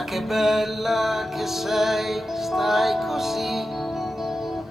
che bella che sei, stai così,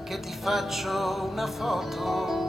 che ti faccio una foto.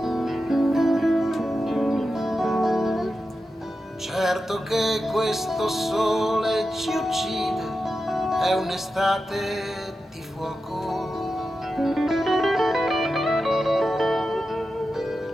Certo che questo sole ci uccide, è un'estate di fuoco.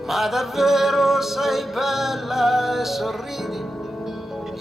Ma davvero sei bella e sorridi,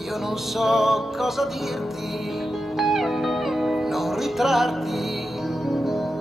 io non so cosa dirti, non ritrarti,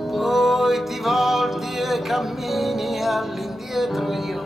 poi ti volti e cammini all'indietro io,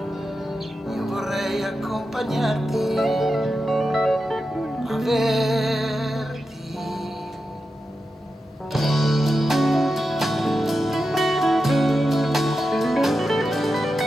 io vorrei accompagnarti, averti.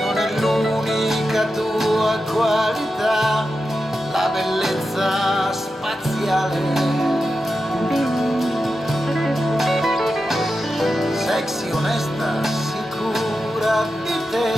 non è l'unica tua qualità, la bellezza spaziale. Sexy, onesta, sicura di te,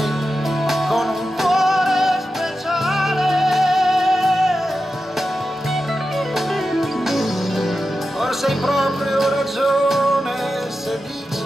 con un cuore speciale. Forse hai proprio ragione se dici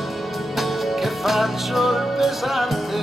che faccio il pesante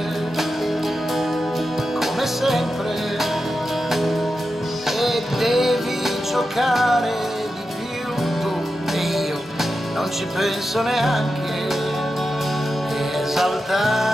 come sempre e devi giocare di più tu e io non ci penso neanche è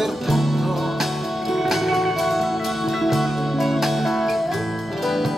dappertutto.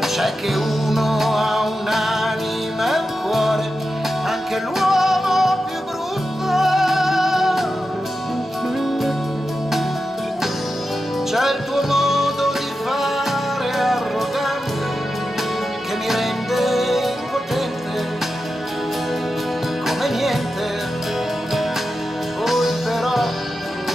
C'è che uno ha un'anima e un cuore, anche l'uomo più brutto. C'è il tuo mondo.